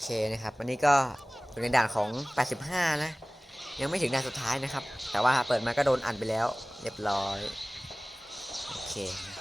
เคนะครับวันนี้ก็อยู่ในด่านของ 85 นะ ยังไม่ถึงด่านสุดท้ายนะครับ แต่ว่าเปิดมาก็โดนอัดไปแล้ว เรียบร้อย โอเคนะ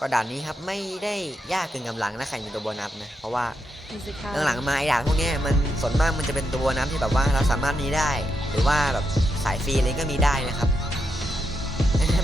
ก็ด่านนี้ครับไม่ได้ยากเกินกำลังนะใครมีตัวโบนัสนะ เพราะว่าหลังๆมาไอ้ด่านพวกเนี้ยมันส่วนมากมันจะเป็นตัวน้ำที่แบบว่าเราสามารถมีได้ หรือว่าแบบสายฟรีอะไรก็มีได้นะครับ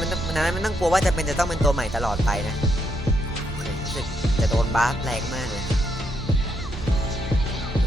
มันต้องมันนั้นมันต้องกลัวว่าจะเป็นจะต้องเป็นตัวใหม่ตลอดไปนะโอเครู้สึกจะโดนบาสแรงมากเลย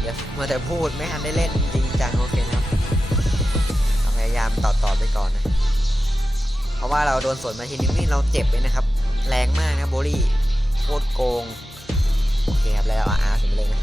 เดี๋ยวมาแต่พูดไม่ทันได้เล่นจริงจังโอเคนะครับพยายามต่อต่อไปก่อนนะ เพราะว่าเราโดนสวนมาทีนึงนี่เราเจ็บเลยนะครับ แรงมากนะโบลี่โคตรโกง โอเคครับแล้วอาร์ถึงไปเลยนะ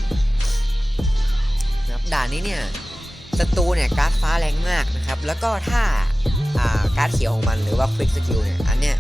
นะครับด่านนี้เนี่ยศัตรูเนี่ยการ์ดฟ้าแรงมากนะครับ แล้วก็ถ้าอ่าการ์ดเขียวของมันหรือว่าควิกสกิลเนี่ยอันเนี้ย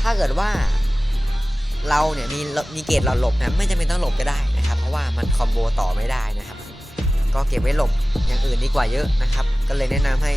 ถ้าเกิดว่าเราเนี่ยมีมีเกรดเราหลบนะไม่จำเป็นต้องหลบก็ได้ ว่ามันคอมโบต่อไม่ได้นะครับ ก็เก็บไว้หลบอย่างอื่นดีกว่าเยอะนะครับ ก็เลยแนะนำให้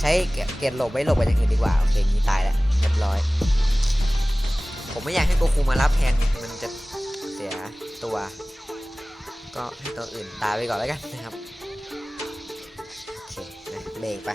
ใช้เกรดหลบไว้หลบไปอย่างอื่นดีกว่าโอเคมีตายแล้วเรียบร้อย ผมไม่อยากให้โกคูมารับแทนมันจะเสียตัว ก็ให้ตัวอื่นตายไปก่อนแล้วกันนะครับโอเคนะเบรกไป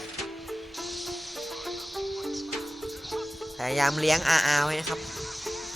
พยายามเลี้ยง RR ไว้นะครับ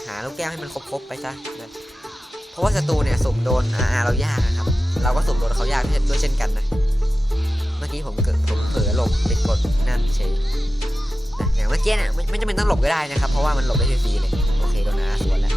หาลูกแก้วให้มันครบๆไปซะนะ เพราะว่าศัตรูเนี่ยสุ่มโดน RR เรายากนะครับ เราก็สุ่มโดนเขายากด้วยเช่นกันนะ เมื่อกี้ผมเกิดผมเผลอหลบไปกดนั่นเฉยนะอย่างเมื่อกี้เนี่ยไม่ไม่จำเป็นต้องหลบก็ได้นะครับ เพราะว่ามันหลบได้ฟรีเลย โอเคโดนอาสวนแล้ว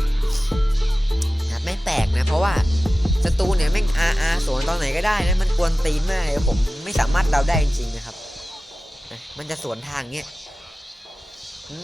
นะไม่แปลกนะ เพราะว่าศัตรูเนี่ยแม่งอาอาสวนตอนไหนก็ได้นะ มันกวนตีนมากเลยผมไม่สามารถเดาได้จริงๆนะครับนะมันจะสวนทางเนี้ย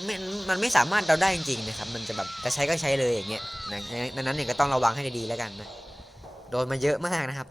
มันมันไม่สามารถเดาได้จริงๆนะครับ มันจะแบบจะใช้ก็ใช้เลยอย่างเงี้ยนะดังนั้นเนี่ยก็ต้องระวังให้ดีๆแล้วกันนะโดนมาเยอะมากนะครับ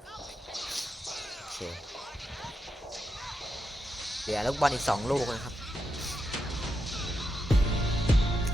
โอเคเหลือลูกบอลอีกสองลูกนะครับ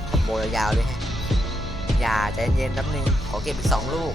คอมโบยาวๆด้วยฮะอย่าใจเย็นๆแป๊บนึงขอเก็บอีกสองลูก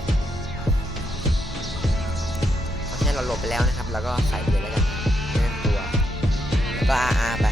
เพราะฉะนั้นเราหลบไปแล้วนะครับ แล้วก็ใส่เลยแล้วกันไม่ต้องกลัว แล้วก็อาอาไป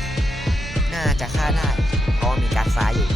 น่าจะฆ่าได้ ราะว่ามีการดฟ้ายอยู่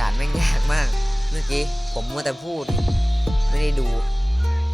ด่านแม่ยากมาก เมื่อกี้ผมมัวแต่พูด ไม่ได้ดู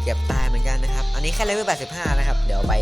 เก็บตายเหมือนกันนะครับ อันนี้แค่เลเวล85 นะครับ เดี๋ยวไป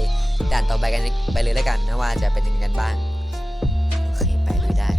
ด่านต่อไปกันไปเลยแล้วกันนะว่าจะเป็นยังไงกันบ้างโอเคไปเลยได้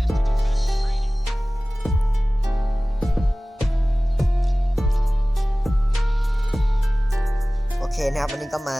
โอเคนะครับวันนี้ก็มา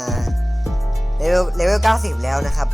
เลเวลเลเวล90 แล้วนะครับ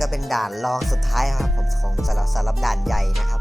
ก็เป็นด่านรองสุดท้ายครับผมของสำหรับสำหรับด่านใหญ่นะครับ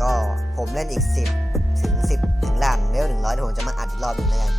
ก็ผมเล่นอีก 10 ถึง 10 ถึงด่านเลเวล100เดี๋ยวผมจะมาอัดอีกรอบหนึ่งแล้วกัน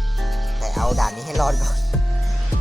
แต่เอาด่านนี้ให้รอดก่อน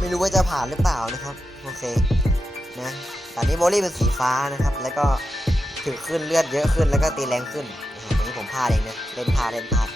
ไม่รู้ว่าจะผ่านหรือเปล่านะครับโอเคนะด่านนี้โบลี่เป็นสีฟ้านะครับ แล้วก็ถือขึ้นเลือดเยอะขึ้นแล้วก็ตีแรงขึ้นอันนี้ผมพลาดเองนะเล่นพลาดเล่นพลาด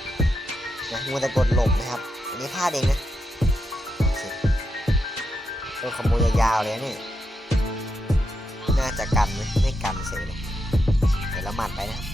นะมัวแต่กดหลบนะครับ อันนี้พลาดเองนะโอเคโดนขโมยยาวเลยนะ น่าจะกันไหมไม่กันเฉยเลยเดี๋ยวเราหมัดไปนะครับ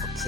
โอเค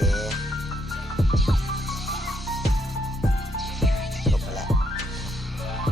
หลบไปแล้วโอ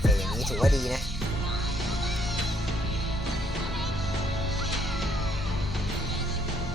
เคอย่างนี้ถือว่าดีนะ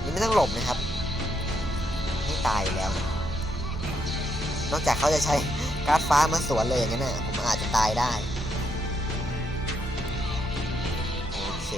นี่ไม่ต้องหลบนะครับไม่ตายแล้ว นอกจากเขาจะใช้ การ์ดฟ้ามาสวนเลยอย่างนั้นนะผมอาจจะตายได้ โอเค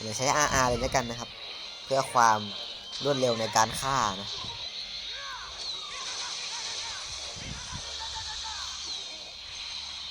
เดี๋ยวใช้ RR เลยแล้วกันนะครับ เพื่อความรวดเร็วในการฆ่านะ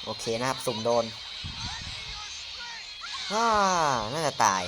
โอเคนะครับ สุ่มโดนอ่าน่าจะตาย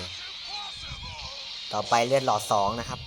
ต่อไปเลือดหลอดสองนะครับ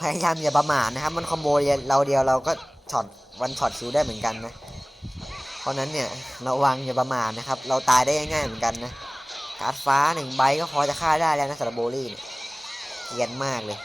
พยายามอย่าประมาทนะครับ มันคอมโบเราเดียวเราก็ช็อตวันช็อตคิวได้เหมือนกันนะ เพราะนั้นเนี่ยระวังอย่าประมาทนะครับ เราตายได้ง่ายๆเหมือนกันนะการ์ดฟ้าหนึ่งใบก็พอจะฆ่าได้แล้วนะสำหรับโบลี่เนี่ยเกรียนมากเลย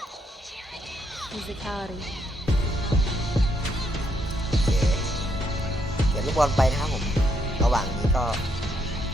physicality โอเคเก็บลูกบอลไปนะครับผม ระหว่างนี้ก็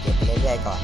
เก็บไปเรื่อยๆก่อน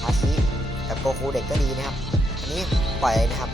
คาชิกับโกคูเด็กก็ดีนะครับอั นี้ปล่อยเลยนะครับ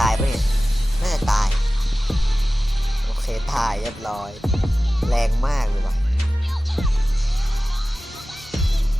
ตายปะเนี่ยน่าจะตาย โอเคถ่ายเรียบร้อย แรงมากเลยว่ะ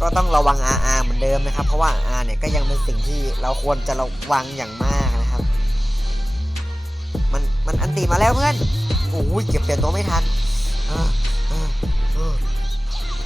ก็ต้องระวัง RR เหมือนเดิมนะครับ เพราะว่า RR เนี่ยก็ยังเป็นสิ่งที่เราควรจะระวังอย่างมากนะครับ มันมันอันตีมาแล้วเพื่อนโอ้ยเก็บเปลี่ยนตัวไม่ทัน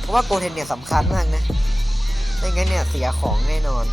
เพราะว่าโกเทนเนี่ยสำคัญมากนะ ไม่งั้นเนี่ยเสียของแน่นอน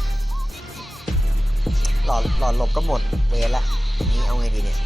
หลอดหลอดหลบก็หมดเวรละอย่างนี้เอาไงดีเนี่ย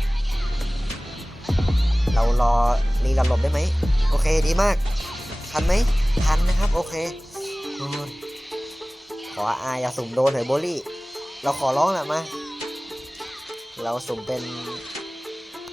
เรารอรีหลอดหลบได้ไหม โอเคดีมาก ทันไหม ทันนะครับ โอเคอขออาอย่าสุ่มโดนเถอะโบลี่ เราขอร้องแหละมา เราสุ่มเป็น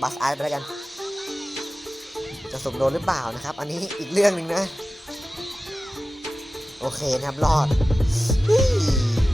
บัสไอไปแล้วกัน จะสุ่มโดนหรือเปล่านะครับ อันนี้อีกเรื่องหนึ่งนะ โอเคนะครับรอด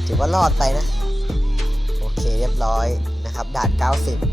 ถือว่ารอดไปนะ โอเคเรียบร้อยนะครับ ด่าน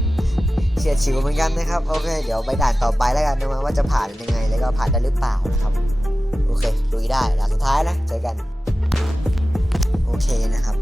90 เฉียดฉิวเหมือนกันนะครับ โอเค เดี๋ยวไปด่านต่อไปแล้วกันนะว่าจะผ่านยังไง แล้วก็ผ่านได้หรือเปล่านะครับ โอเคลุยได้ด่านสุดท้ายนะเจอกัน โอเคนะครับ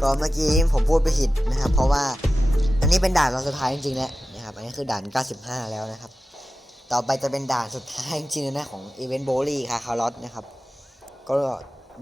ก็เมื่อกี้ผมพูดไปผิดนะครับ เพราะว่าอันนี้เป็นด่านเราสุดท้ายจริงๆแล้วนะครับ อันนี้คือด่าน 95 แล้วนะครับ ต่อไปจะเป็นด่านสุดท้ายจริงๆนะของอีเวนต์โบลี่คาคาร์ลอตนะครับ ก็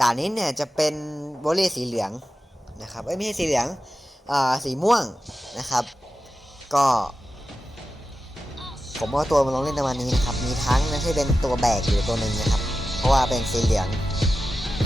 ด่านนี้เนี่ยจะเป็นโบลี่สีเหลืองนะครับเอ้ยไม่ใช่สีเหลืองอ่าสีม่วงนะครับ ก็ ผมเอาตัวมาลองเล่นประมาณนี้นะครับ มีทั้งนะที่เป็นตัวแบกอยู่ตัวหนึ่งนะครับ เพราะว่าเป็นสีเหลือง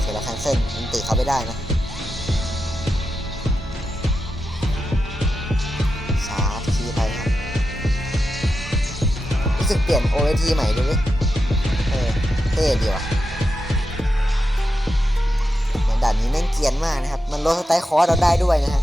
เสร็จแล้วคันเซิลมันตีเขาไม่ได้นะชาร์จคีย์ไปนะครับรู้สึกเปลี่ยน OAT ใหม่ดูดิเออเท่ดีว่ะ ด่านนี้แม่งเกียนมากนะครับ มันลดสไตล์คอร์สเราได้ด้วยนะฮะ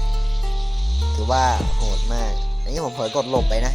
ถือว่าโหดมาก อันนี้ผมเผยกดหลบไปนะ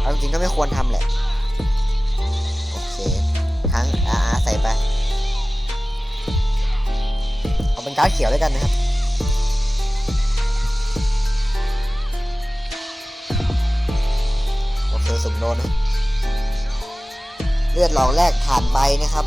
เอาจริงก็ไม่ควรทำแหละ โอเคทั้ง RR ใส่ไป เอาเป็นการ์ดเขียวแล้วยกันนะครับโอเคสุ่มโดนนะเลือดหลอกแรกผ่านไปนะครับ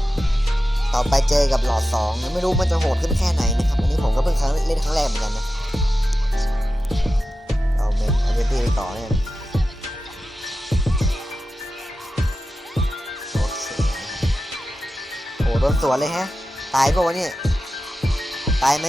ต่อไปเจอกับหลอดสองนะไม่รู้มันจะโหดขึ้นแค่ไหนนะครับ อันนี้ผมก็เพิ่งครั้งเล่นครั้งแรกเหมือนกันนะเอาเมนเอาเบตี้ไปต่อเนี่ยโอเคโอ้โดนสวนเลยฮะ ตายปะวะเนี่ย ตายไหม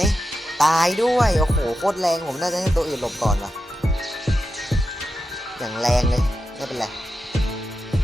ตายด้วย โอ้โห โคตรแรง ผมน่าจะให้ตัวอื่นหลบก่อนว่ะ อย่างแรงเลย ไม่เป็นไร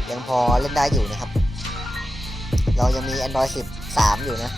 ยังพอเล่นได้อยู่นะครับ เรายังมี Android 13 อยู่นะ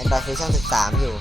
Android Fusion 13 อยู่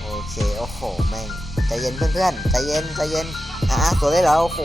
โอเค โอ้โห แม่ง ใจเย็นเพื่อนๆ ใจเย็น ใจเย็น อะสวยเลยเหรอ โอ้โห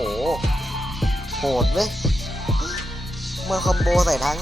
โหดเว้ยเมื่อคอมโบใส่ทั้ง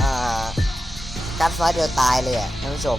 อ่าการฟ้าเดียวตายเลยอะท่านผู้ชม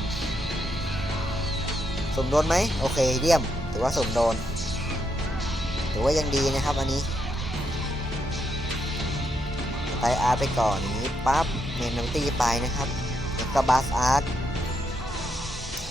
สมโดนไหม โอเคเยี่ยม ถือว่าสมโดน ถือว่ายังดีนะครับอันนี้ ไปอาร์ไปก่อนนี้ปั๊บเมนนังตีไปนะครับ แล้วก็บัสอาร์ต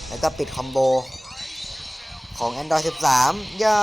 แล้วก็ปิดคอมโบของ Android 13ย่า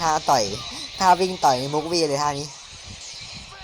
ท่าต่อยท่าวิ่งต่อยมุกวีเลยท่านี้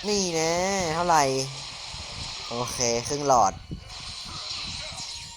นี่นะเท่าไหร่ โอเค ครึ่งหลอด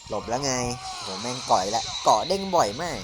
หลบแล้วไงโหแม่งก่อยล้วเกาะเด้งบ่อยมาก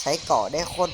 ใช้เกาะได้โคตร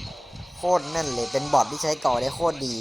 โคตรนั่นเลย เป็นบอทที่ใช้เกาะได้โคตรดี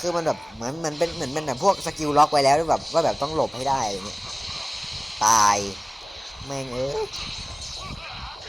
คือมันแบบเหมือนมันเป็นเหมือนมันแบบพวกสกิลล็อกไว้แล้วแบบว่าแบบต้องหลบให้ได้อะไรเงี้ยตายแม่งเอ้ย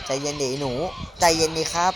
ใจเย็นดีหนู ใจเย็นดีครับ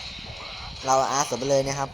เราอาร์สวนไปเลยนะครับ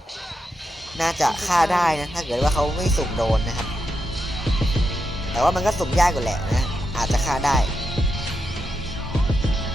น่าจะฆ่าได้นะ ถ้าเกิดว่าเขาไม่สุ่มโดนนะครับ แต่ว่ามันก็สุ่มยากกว่าแหละนะ อาจจะฆ่าได้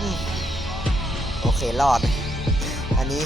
อืมโอเครอด อันนี้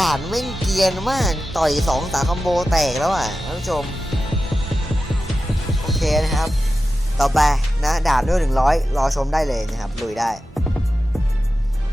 ด่านไม่งเกียนมาก ต่อยสองสาคอมโบแตกแล้วอะท่านผู้ชม โอเคนะครับ ต่อไปนะด่านด้วยหนึ่งร้อยรอชมได้เลยนะครับ ลุยได้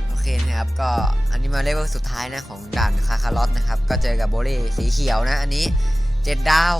โอเคนะครับ ก็อันนี้มาเลเวลสุดท้ายนะของด่านคาคาร์ลอตนะครับ ก็เจอกับโบเล่สีเขียวนะ อันนี้7ดดาว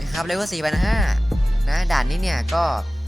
นะครับเลเวล4 5 0 0นะด่านนี้เนี่ยก็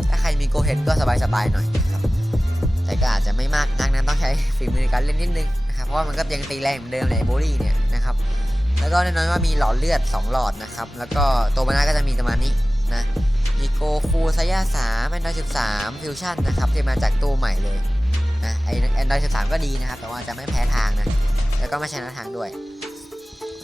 ถ้าใครมีโกเฮนก็สบายๆหน่อยนะครับ แต่ก็อาจจะไม่มากนักนะต้องใช้ฝีมือในการเล่นนิดนึงนะครับเพราะว่ามันก็ยังตีแรงเหมือนเดิมเลยโบลี่เนี่ยนะครับแล้วก็แน่นอนว่ามีหลอดเลือด 2 หลอดนะครับแล้วก็ตัวมานาก็จะมีประมาณนี้นะมีโกคูไซยาสามแอนดรอย13ฟิวชั่นนะครับที่มาจากตู้ใหม่เลยนะไอแอนดรอย13ก็ดีนะครับ แต่ว่าจะไม่แพ้ทางนะแล้วก็ไม่ชนะทางด้วย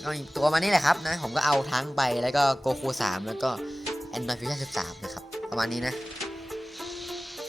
ก็อีกตัวมานี่แหละครับนะผมก็เอาทั้งไปแล้วก็โกคูสามแล้วก็แอนดรอยฟิวชั่นสิบสามนะครับประมาณนี้นะ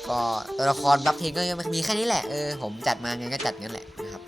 ก็ตัวละครบัฟทีก็มีแค่นี้แหละเออผมจัดมาไงก็จัดงั้นแหละนะครับ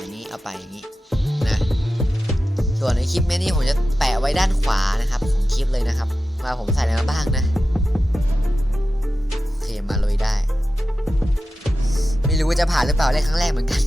อันนี้เอาไปอย่างนี้นะส่วนในคลิปเมนี้ผมจะแปะไว้ด้านขวานะครับของคลิปเลยนะครับว่าผมใส่อะไรมาบ้างนะโอเคมาลุยได้ ไม่รู้ว่าจะผ่านหรือเปล่าได้ครั้งแรกเหมือนกัน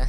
นะ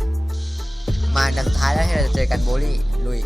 มาดันสุดท้ายแล้วที่เราจะเจอกันโบลี่ลุย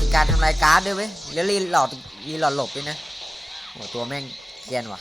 มีการทำลายการ์ดด้วยเว้ยแล้วรีหลอด รีหลอดหลบด้วยนะโหตัวแม่งเกรียนว่ะ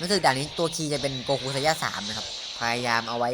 รู้สึกด่านนี้ตัวคีย์จะเป็นโกคูซยาสามนะครับ พยายามเอาไว้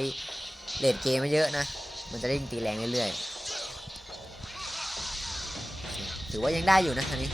เลดเกมไม่เยอะนะ มันจะได้ตีแรงเรื่อยๆ ถือว่ายังได้อยู่นะอันนี้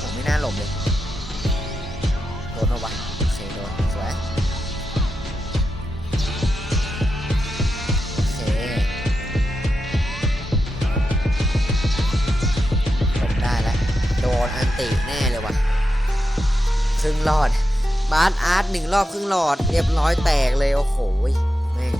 ผมไม่น่าหลบเลย หลอด บาสอาร์ตหนึ่งรอบครึ่งหลอด เรียบร้อยแตกเลย โอ้โหแม่ง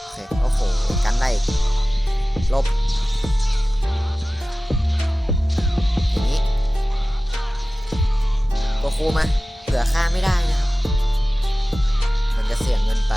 โอเคโอ้โห กันได้อีกลบอย่างนี้โกคูมาเผื่อค่าไม่ได้นะครับ มันจะเสียเงินไป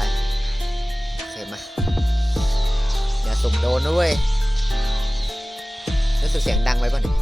โอเคมา อย่าสุ่มโดนด้วยรู้สึกเสียงดังไปป่ะเนี่ย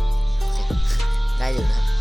ได้อยู่นะครับ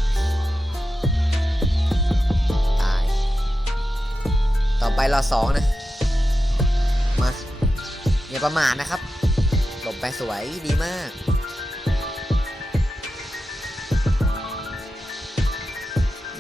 ไปรอสองนะ มาอย่าประมาทนะครับหลบไปสวยดีมาก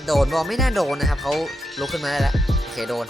โดนบอลไม่น่าโดนนะครับเขาลุกขึ้นมาได้แล้วโอเคโดน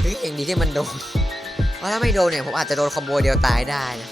เฮ้ยเองดีที่มันโดนเพราะถ้าไม่โดนเนี่ยผมอาจจะโดนคอมโบเดียวตายได้นะ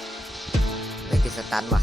ไม่ติดสตันว่ะ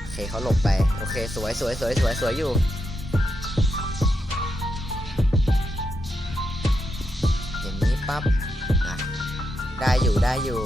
โอเคเขาหลบไป โอเคสวยสวยสวยสวยสวยอยู่ ปั๊บอะได้อยู่ได้อยู่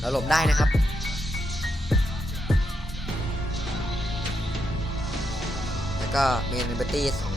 เราหลบได้นะครับ แล้วก็มนเบอร์ตี้ของ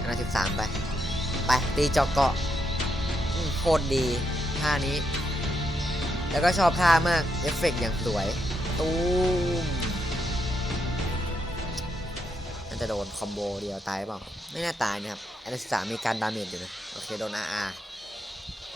อนาสิบสามไป ไปตีจอกเกาะโคตรดีท่านี้ แล้วก็ชอบท่ามาก เอฟเฟกต์อย่างสวย ตูม จะโดนคอมโบเดียวตายเปล่า ไม่น่าตายนะครับอันดับสามมีการดาเมจอยู่นะ โอเคโดนอาอา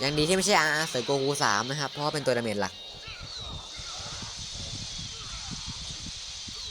ยังดีที่ไม่ใช่อาอาเสือโกกูสามนะครับ เพราะเป็นตัวดาเมจหลัก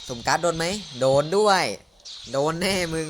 สมการ์ดโดนไหม โดนด้วย โดนแน่มึง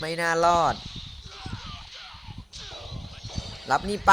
ไม่น่ารอด รับนี่ไป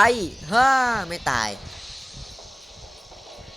ฮ่าไม่ตาย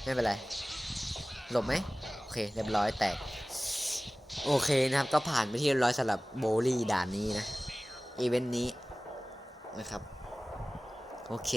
ไม่เป็นไร หลบไหม โอเค เรียบร้อยแตก โอเคนะครับ ก็ผ่านไปที่ร้อยสำหรับโบลี่ด่านนี้นะ อีเวนต์นี้นะครับ โอเค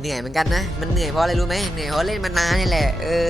เหนื่อยเหมือนกันนะ มันเหนื่อยเพราะอะไรรู้ไหมเหนื่อยเพราะเล่นมานานนี่แหละ เออ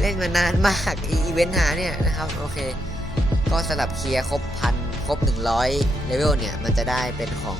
เล่นมานานมากอีเวนต์หาเนี่ยนะครับ โอเค ก็สลับเคลียร์ครบพันครบ 100เลเวลเนี่ย มันจะได้เป็นของ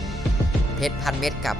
เพชรพันเม็ดกับ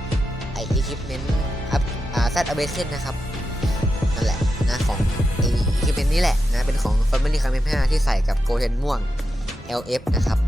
ไออีคิปเมนต์อัพอาซัดอเบเซนนะครับ นั่นแหละนะของ คือเป็นนี้แหละนะเป็นของ Family c a m p 5ที่ใส่กับโกเทนม่วง LF นะครับ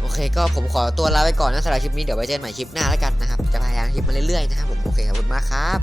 โอเคก็ผมขอตัวลาไปก่อนนะสำหรับคลิปนี้เดี๋ยวไว้เจอกันใหม่คลิปหน้าแล้วกันนะครับ จะพยายามคลิปมาเรื่อยๆนะครับผมโอเคขอบคุณมากครับ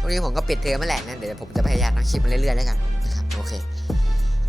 ตรงนี้ผมก็ปิดเทอมมาแหละนะเดี๋ยวผมจะพยายามทำคลิปมาเรื่อยๆแล้วกันนะครับโอเค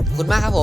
ขอบคุณมากครับผม